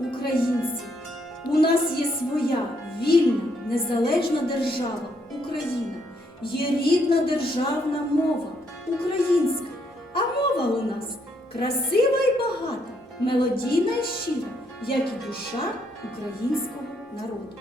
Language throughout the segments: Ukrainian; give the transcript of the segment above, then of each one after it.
українці. У нас є своя вільна, незалежна держава Україна. Є рідна державна мова українська. А мова у нас красива і багата, мелодійна і щира, як і душа українського народу.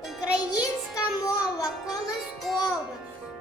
Українська мова колискова,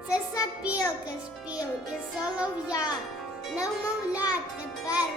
це сапілки спів і солов'я, не вмовляти перше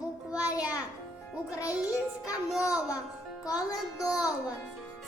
букваря. Українська мова коледова,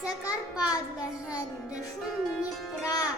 це Карпат легенди, шум Дніпра,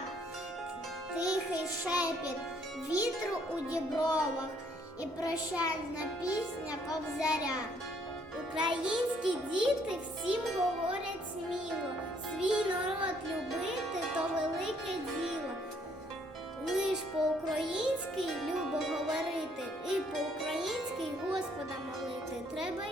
тихий шепіт вітру у дібровах і прощальна пісня ковзаря. Українські діти всім говорять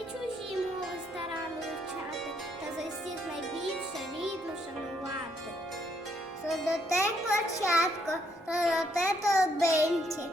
й чужі мови старанно вивчати, та за всіх найбільше рідну шанувати. Солоте початку, солоте торбинці,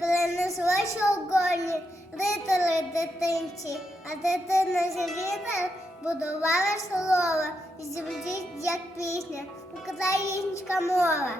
принесло сьогодні литери дитинці, а дитина звіта будувала слово, звучить як пісня, українська мова.